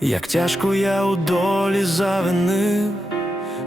Як тяжко я у долі завинив,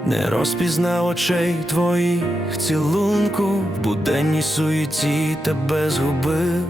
не розпізнав очей твоїх цілунку, в буденній суеті тебе згубив,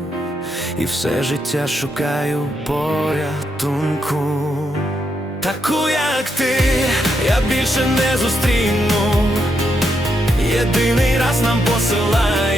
і все життя шукаю порятунку. Таку, як ти, я більше не зустріну. Єдиний раз нам посилає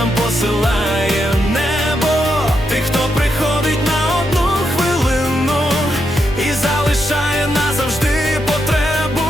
нам посилає небо, ти, хто приходить на одну хвилину і залишає назавжди потребу.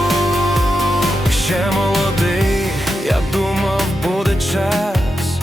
Ще молодий, я думав, буде час,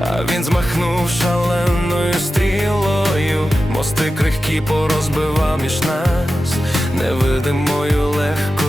а він змахнув шаленою стрілою, мости крихкі порозбивав між нас, невидимою легкою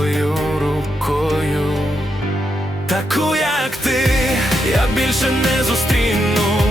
більше не зустріну.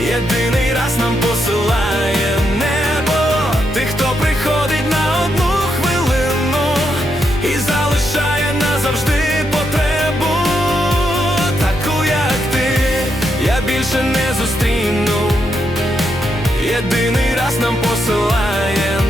Єдиний раз нам посилає небо, ти, хто приходить на одну хвилину і залишає назавжди потребу. Таку, як ти, я більше не зустріну. Єдиний раз нам посилає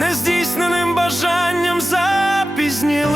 нездійсненим бажанням запізнілим.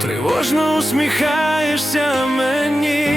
Тривожно усміхаєшся мені,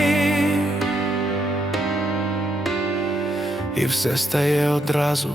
і все стає одразу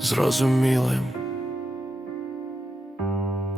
зрозумілим.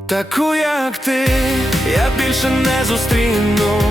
Таку, як ти, я більше не зустріну.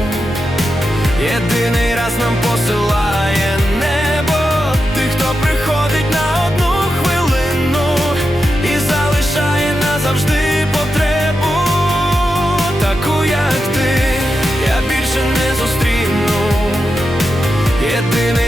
Єдиний раз нам небо Tienes